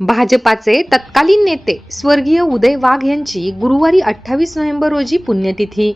भाजपाचे तत्कालीन नेते स्वर्गीय उदय वाघ यांची गुरुवारी अठ्ठावीस नोव्हेंबर रोजी पुण्यतिथी.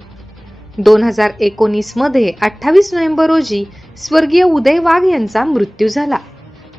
दोन हजार एकोणीसमध्ये अठ्ठावीस नोव्हेंबर रोजी स्वर्गीय उदय वाघ यांचा मृत्यू झाला.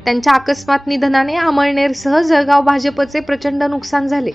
त्यांच्या अकस्मात निधनाने अमळनेरसह जळगाव भाजपचे प्रचंड नुकसान झाले.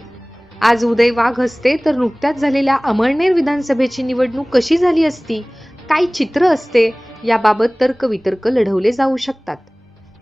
आज उदय वाघ असते तर नुकत्याच झालेल्या अमळनेर विधानसभेची निवडणूक कशी झाली असती काय चित्र असते याबाबत तर्कवितर्क लढवले जाऊ शकतात.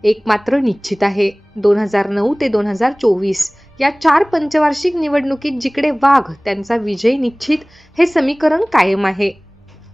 एक मात्र निश्चित आहे. दोन हजार नऊ ते दोन हजार चोवीस या चार पंचवार्षिक निवडणुकीत जिकडे वाघ त्यांचा विजय निश्चित हे समीकरण कायम आहे.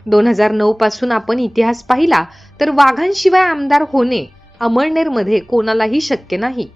दोन हजार नऊ पासून आपण इतिहास पाहिला तर वाघांशिवाय आमदार होणे अमळनेरमध्ये कोणालाही शक्य नाही.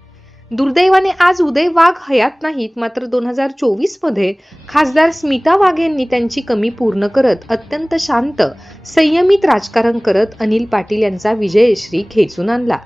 दुर्दैवाने आज उदय वाघ हयात नाहीत मात्र दोन हजार चोवीसमध्ये खासदार स्मिता वाघ यांनी त्यांची कमी पूर्ण करत अत्यंत शांत संयमित राजकारण करत अनिल पाटील यांचा विजयश्री खेचून आणला.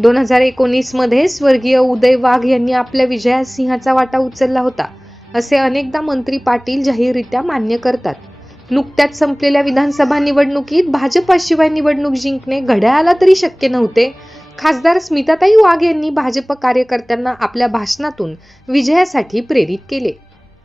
दोन हजार एकोणीसमध्ये स्वर्गीय उदय वाघ यांनी आपल्या विजयात सिंहाचा वाटा उचलला होता असे अनेकदा मंत्री पाटील जाहीररित्या मान्य करतात. नुकत्याच संपलेल्या विधानसभा निवडणुकीत भाजपाशिवाय निवडणूक जिंकणे घड्याळाला तरी शक्य नव्हते. खासदार स्मिताताई वाघ यांनी भाजप कार्यकर्त्यांना आपल्या भाषणातून विजयासाठी प्रेरित केले.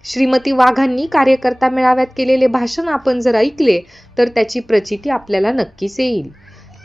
श्रीमती वाघांनी कार्यकर्ता मेळाव्यात केलेले भाषण आपण जर ऐकले तर त्याची प्रचिती आपल्याला नक्कीच येईल.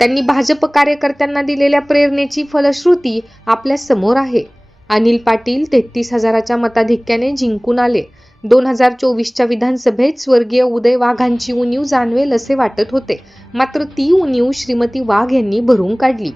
त्यांनी भाजप कार्यकर्त्यांना दिलेल्या प्रेरणेची फलश्रुती आपल्यासमोर आहे. अनिल पाटील तेहतीस हजाराच्या मताधिक्याने जिंकून आले. दोन हजार चोवीसच्या विधानसभेत स्वर्गीय उदय वाघांची उणीव जाणवेल असे वाटत होते. मात्र ती उणीव श्रीमती वाघ यांनी भरून काढली.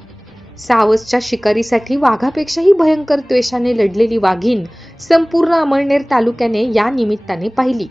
सावसच्या शिकारीसाठी वाघापेक्षाही भयंकर त्वेषाने लढलेली वाघीण संपूर्ण अमळनेर तालुक्याने या निमित्ताने पाहिली.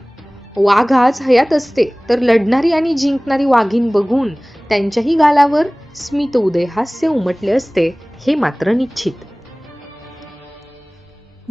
वाघ आज हयात असते तर लढणारी आणि जिंकणारी वाघीण बघून त्यांच्याही गालावर स्मित उदय हास्य उमटले असते हे मात्र निश्चित.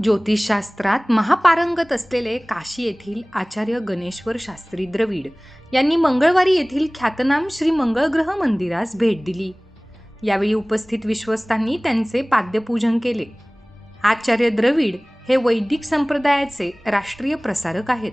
ज्योतिषशास्त्रात महापारंगत असलेले काशी येथील आचार्य गणेश्वर शास्त्री द्रविड यांनी मंगळवारी येथील ख्यातनाम श्री मंगळग्रह मंदिरास भेट दिली. यावेळी उपस्थित विश्वस्तांनी त्यांचे पाद्यपूजन केले. आचार्य द्रविड हे वैदिक संप्रदायाचे राष्ट्रीय प्रसारक आहेत.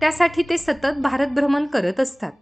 त्यासाठी ते सतत भारतभ्रमण करत असतात.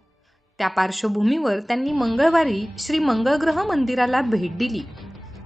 त्या पार्श्वभूमीवर त्यांनी मंगळवारी श्री मंगळग्रह मंदिराला भेट दिली.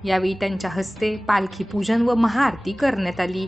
यावेळी त्यांच्या हस्ते पालखी पूजन व महाआरती करण्यात आली.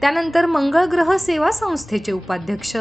त्यानंतर मंगळग्रह सेवा संस्थेचे उपाध्यक्ष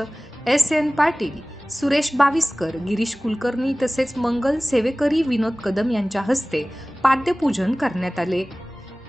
एस एन पाटील सुरेश बाविस्कर गिरीश कुलकर्णी तसेच मंगल सेवेकरी विनोद कदम यांच्या हस्ते पाद्यपूजन करण्यात आले.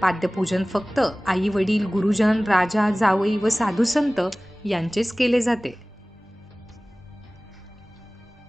पाद्यपूजन फक्त आई वडील गुरुजन राजा जावई व साधू संत यांचेच केले जाते.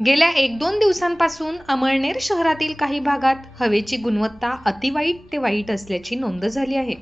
गेल्या एक दोन दिवसांपासून अमळनेर शहरातील काही भागात हवेची गुणवत्ता अतिवाईट ते वाईट असल्याची नोंद झाली आहे.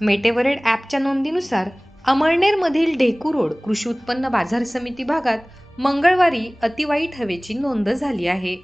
मेटेवरेड ॲपच्या नोंदीनुसार अमळनेरमधील ढेकू रोड कृषी उत्पन्न बाजार समिती भागात मंगळवारी अतिवाईट हवेची नोंद झाली आहे.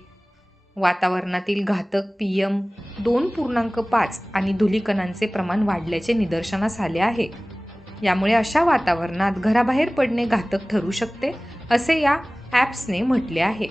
वातावरणातील घातक पी एम दोन पूर्णांक पाच आणि धुलीकणांचे प्रमाण वाढल्याचे निदर्शनास आले आहे. यामुळे अशा वातावरणात घराबाहेर पडणे घातक ठरू शकते असे या ॲप्सने म्हटले आहे.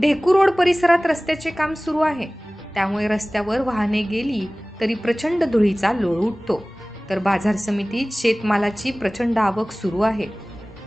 ढेकू रोड परिसरात रस्त्याचे काम सुरू आहे. त्यामुळे रस्त्यावर वाहने गेली तरी प्रचंड धुळीचा लोळ उठतो. तर बाजार समितीत शेतमालाची प्रचंड आवक सुरू आहे.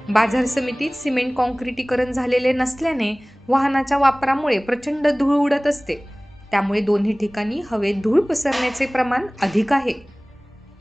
बाजार समितीत सिमेंट कॉन्क्रिटीकरण झालेले नसल्याने वाहनाच्या वापरामुळे प्रचंड धूळ उडत असते. त्यामुळे दोन्ही ठिकाणी हवेत धूळ पसरण्याचे प्रमाण अधिक आहे.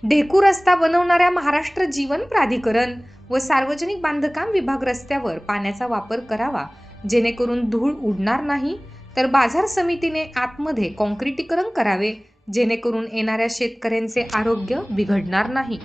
ढेकू रस्ता बनवणाऱ्या महाराष्ट्र जीवन प्राधिकरण व सार्वजनिक बांधकाम विभाग रस्त्यावर पाण्याचा वापर करावा. जेणेकरून धूळ उडणार नाही तर बाजार समितीने आतमध्ये कॉन्क्रिटीकरण करावे. जेणेकरून येणाऱ्या शेतकऱ्यांचे आरोग्य बिघडणार नाही.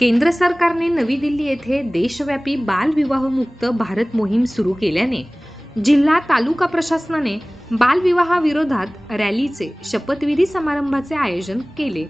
केंद्र सरकारने नवी दिल्ली येथे देशव्यापी बालविवाहमुक्त भारत मोहीम सुरू केल्याने जिल्हा तालुका प्रशासनाने बालविवाहाविरोधात रॅलीचे शपथविधी समारंभाचे आयोजन केले.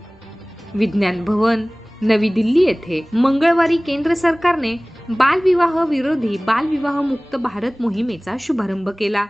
विज्ञान भवन नवी दिल्ली येथे मंगळवारी केंद्र सरकारने बालविवाह विरोधी बालविवाहमुक्त भारत मोहिमेचा शुभारंभ केला.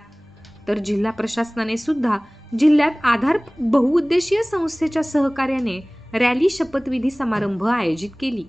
तर जिल्हा प्रशासनाने सुद्धा जिल्ह्यात आधार बहुउद्देशीय संस्थेच्या सहकार्याने रॅली शपथविधी समारंभ आयोजित केली.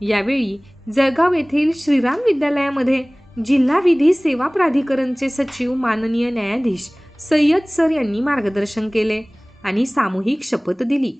यावेळी जळगाव येथील श्रीराम विद्यालयामध्ये जिल्हा विधी सेवा प्राधिकरणचे सचिव माननीय न्यायाधीश सय्यद सर यांनी मार्गदर्शन केले आणि सामूहिक शपथ दिली.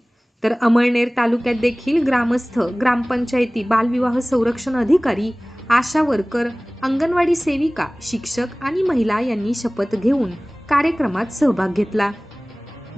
तर अमळनेर तालुक्यात देखील ग्रामस्थ ग्रामपंचायती बालविवाह संरक्षण अधिकारी आशा वर्कर अंगणवाडी सेविका शिक्षक आणि महिला यांनी शपथ घेऊन कार्यक्रमात सहभाग घेतला.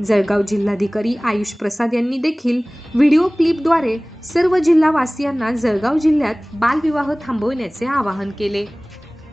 जळगाव जिल्हाधिकारी आयुष प्रसाद यांनी देखील व्हिडिओ क्लिपद्वारे सर्व जिल्हावासियांना जळगाव जिल्ह्यात बालविवाह थांबवण्याचे आवाहन केले.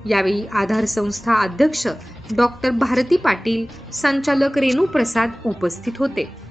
यावेळी आधार संस्था अध्यक्ष डॉक्टर भारती पाटील संचालक रेणू प्रसाद उपस्थित होते.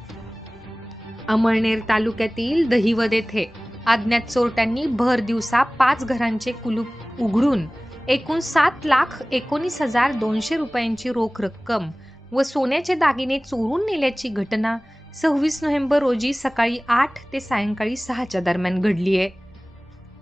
अमळनेर तालुक्यातील दहिवद येथे अज्ञात चोरट्यांनी भर दिवसा पाच घरांचे कुलूप उघडून एकूण सात लाख एकोणीस हजार दोनशे रुपयांची रोख रक्कम व सोन्याचे दागिने चोरून नेल्याची घटना सव्वीस नोव्हेंबर रोजी सकाळी आठ ते सायंकाळी सहाच्या दरम्यान घडली आहे.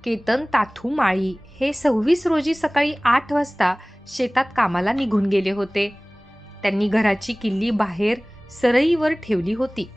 केतन ताथू माळी हे सव्वीस रोजी सकाळी आठ वाजता शेतात कामाला निघून गेले होते. त्यांनी घराची किल्ली बाहेर सरईवर ठेवली होती.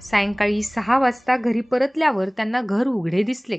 सायंकाळी सहा वाजता घरी परतल्यावर त्यांना घर उघडे दिसले.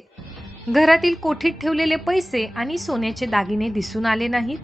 घरातील कोठीत ठेवलेले पैसे आणि सोन्याचे दागिने दिसून आले नाहीत.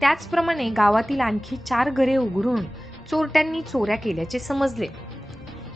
त्याचप्रमाणे गावातील आणखी चार घरे उघडून चोरट्यांनी चोऱ्या केल्याचे समजले.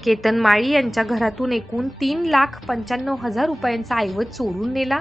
केतन माळी यांच्या घरातून एकूण तीन लाख पंच्याण्णव हजार रुपयांचा ऐवज चोरून नेला.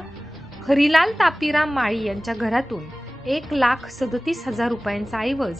हरिलाल तापीराम माळी यांच्या घरातून एक लाख सदतीस हजार रुपयांचा ऐवज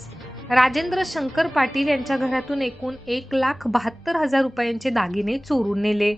राजेंद्र शंकर पाटील यांच्या घरातून एकूण एक लाख बहात्तर हजार रुपयांचे दागिने चोरून नेले.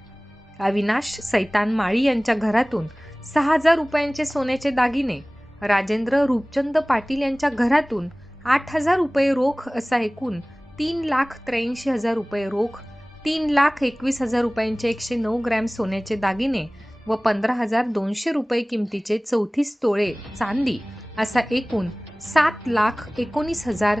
अविनाश सैतान माळी यांच्या घरातून सहा हजार रुपयांचे सोन्याचे दागिने राजेंद्र रूपचंद पाटील यांच्या घरातून आठ हजार रुपये रोख असा एकूण तीन लाख त्र्याऐंशी हजार रुपये रोख तीन लाख एकवीस हजार रुपयांचे एकशे नऊ ग्रॅम सोन्याचे दागिने व पंधरा हजार दोनशे रुपये किमतीचे चौतीस तोळे चांदी असा एकूण सात लाख एकोणीस हजार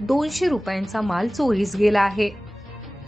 दोनशे रुपयांचा माल चोरीस गेला आहे.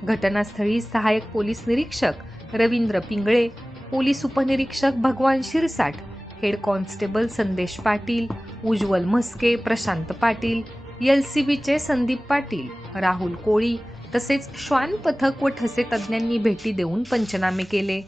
घटनास्थळी सहाय्यक पोलीस निरीक्षक रवींद्र पिंगळे पोलीस उपनिरीक्षक भगवान Shirsat head constable Sandesh Patil Ujjwal Mhaske Prashant Patil L C बीचे संदीप पाटील राहुल कोळी तसेच श्वान पथक व ठसे तज्ज्ञांनी भेटी देऊन पंचनामे केले.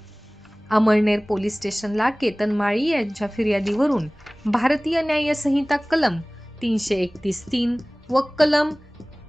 अमळनेर पोलीस स्टेशनला केतन माळी यांच्या फिर्यादीवरून भारतीय न्याय संहिता कलम तीनशे एकतीस तीन व कलम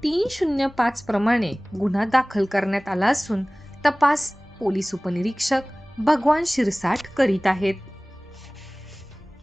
तीन शून्य पाच प्रमाणे गुन्हा दाखल करण्यात आला असून तपास पोलीस उपनिरीक्षक भगवान शिरसाट करीत आहेत.